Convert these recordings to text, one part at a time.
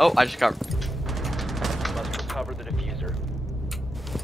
Oh, I just got. Must recover the defuser.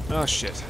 Oh shit.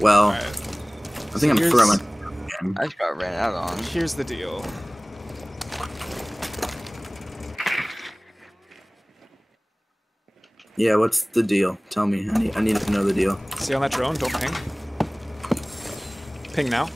Well, Alright. I think I'm throwing. I just got ran out on. Here's the deal. Yeah, what's the deal? Tell me. I need, I need to know the deal. See on that drone? Don't ping. Ping now.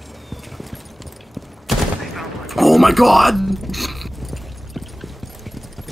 Oh my god!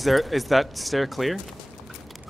Is there is that stair clear?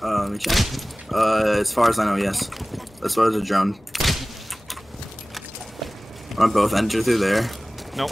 Uh, let me check. Uh, as far as I know, yes. As far as the drone. I both enter through there. Nope.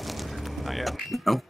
Not yet. No.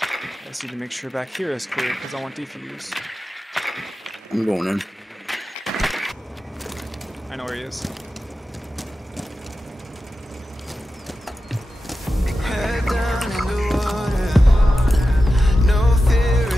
I just need to make sure back here is clear because I want defuse. I'm going in. I know where he is.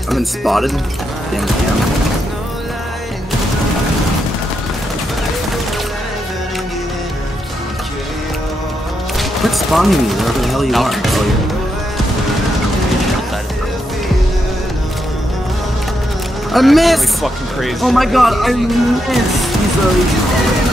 I've been spotted. Damn it, damn. Quit spawning me wherever the hell you are. Oh, you're- I Really missed! fucking crazy. Oh my god, I missed! He's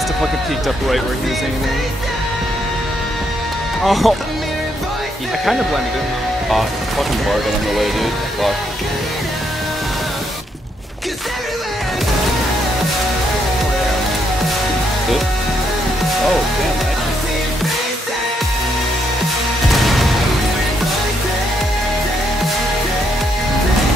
must have fucking peeked up right where he was aiming. Oh! I kind of blended in though. Uh, fucking bargain on the way, dude. Fuck. Oh, damn,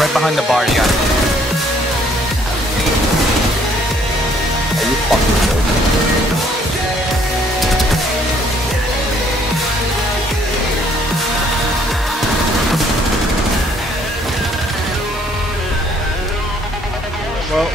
Right behind the bar, you got. Are you fucking joking? Well,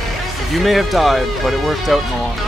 you may have died, but it worked out in the long run.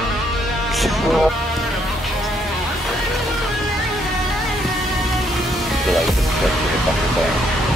I feel like this is like the fucking thing.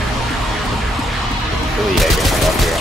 Really egging me up here.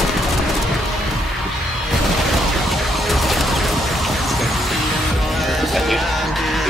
And he,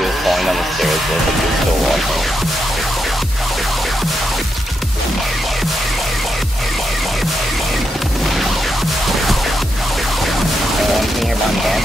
was falling down the stairs, but he was still walking. Uh, anything here the van?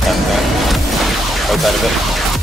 Behind. Outside of it.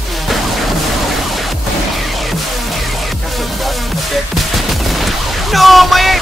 No, my aim!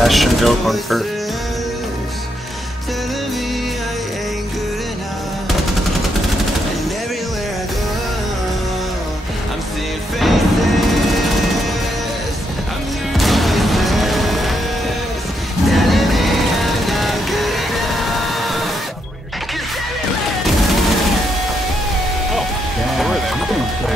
Ashton joke on Kurt.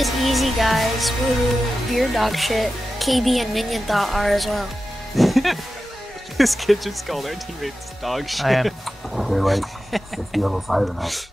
This game is easy, guys. Woohoo. Beer dog shit. KB and Minion Thought are as well. this kid just called our teammates dog shit. I am. They're like 50 levels higher than us.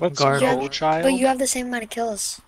What's Guard. go, child? But you have the same amount of kills.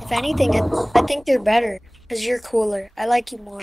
If anything, I, I think they're better. Because you're cooler. I like you more.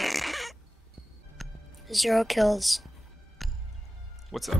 Zero kills. What's up?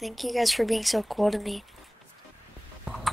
Thank you guys for being so cool to me.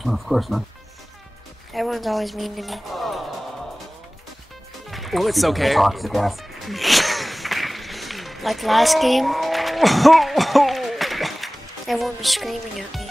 Well, of course not. Everyone's always mean to me. Well, it's okay. Toxic ass. Like last game, everyone was screaming at me.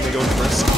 They go first.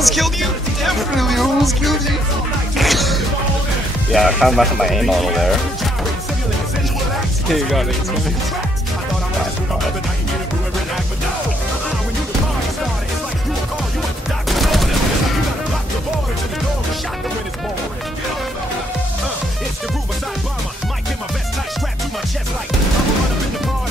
Almost killed you. Definitely almost killed you. Yeah, I kind of messed up my aim a little there. Okay, you got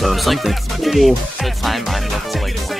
So something. The time I'm level like one.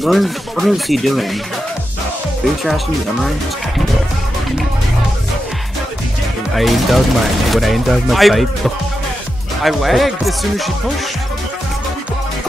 What is, what is he doing? Are you trashing Emirates? I indulge my when I indulge my I- sight. I lagged as soon as she pushed.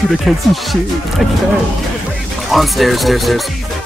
Dude, I can't see shit. I can't. On stairs, stairs, stairs.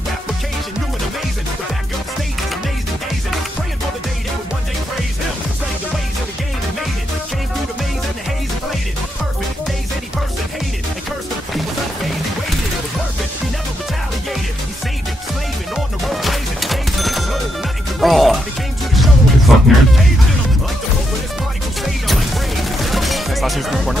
Nice last in the corner.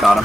got him.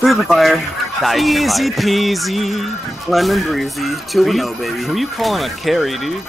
Through the fire. Nice. Easy peasy. Lemon breezy. 2 Who 0, baby. who you calling a carry, dude?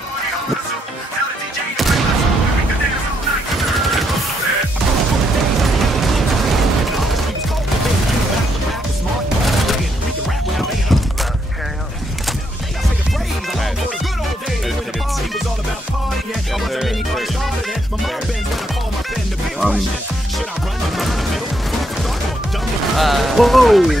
Whoa!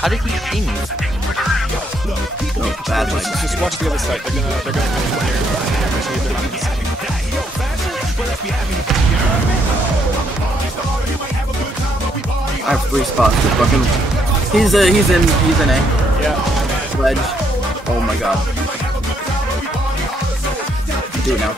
how did he see me? No, bad legs. Just watch the other side. They're gonna, they're gonna come in here. They're not missing. I have three spots to fucking. He's uh, he's in he's in A. Yeah. Ledge. Oh my god. Do it now.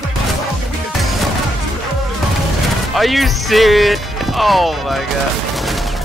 Are you serious? Oh my god.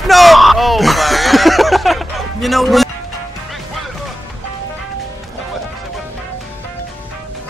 No! Oh my god. You know what?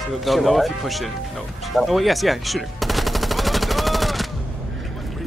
So they'll know if you push it. No. Oh, wait, yes, yeah, shoot her.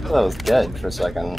That was dead for a second.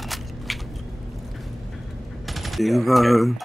Tomorrow,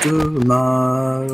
tomorrow.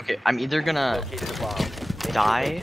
Okay, I'm either gonna Locate the bomb. die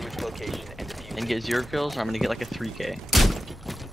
and and get zero kills, or I'm gonna get like a 3k.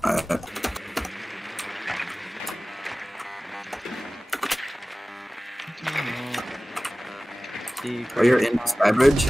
Uh, oh, you're in Skybridge?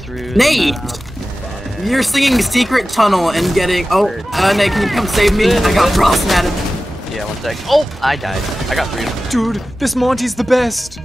Through Nate! the- You're singing Secret Tunnel and getting. Oh, uh, Nate, can you come save me? I got frost at him. Yeah, one sec. Oh, I died. I got three. Dude, this Monty's the best.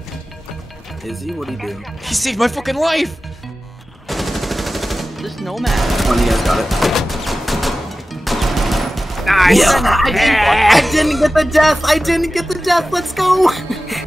Is he? What'd he do? He saved my fucking life. This nomad. One, you guys got it. Nice! Yeah, I, didn't, I didn't get the death! I didn't get the death! Let's go!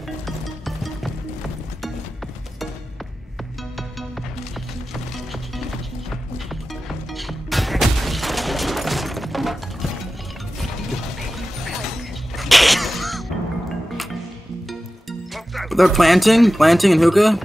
They're planting, planting in hookah.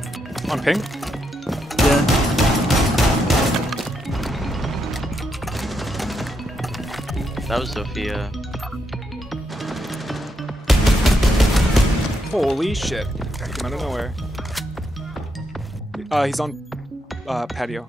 On ping. Yeah. That was Sophia. Holy shit. I Came out of nowhere. Uh, he's on uh, patio.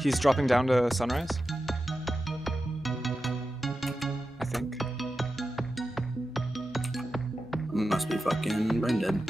He's dropping down to sunrise. Fucking brain dead.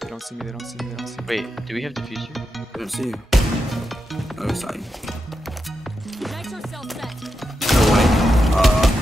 They don't see me, they don't see me, they don't see me. Wait, do we have defuser? I don't see you. Oh, sorry. Nitro cell set. No way. Uh,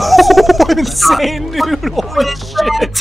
Oh, insane, dude! Holy shit!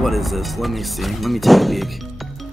what is this? Let me see. Let me take a peek.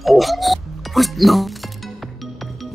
Oh! What? No!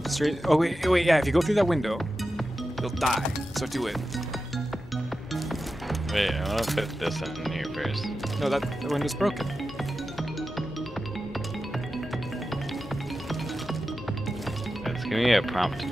Straight. Oh, wait, wait, yeah, if you go through that window, you'll die. So do it. Wait, I wanna put this in here first. No, that the window's broken. Let's give me a prompt.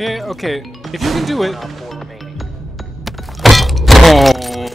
Yeah, okay. If you can do it, Op 4 remaining. Oh.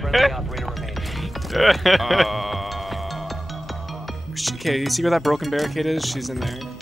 friendly operator remaining. Uh, okay, you see where that broken barricade is? She's in there.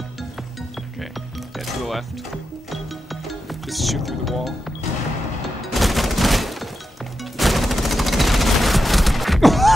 Okay. Yeah, to the left. Just shoot through the wall.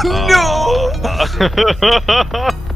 Oh, no!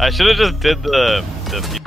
I should have just did the the.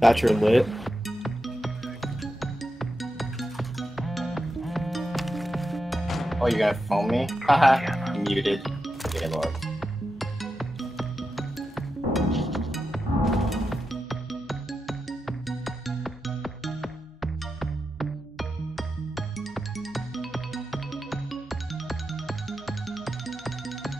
Thatcher lit. Oh, you gonna phone me? Haha. Muted. Okay, Lord.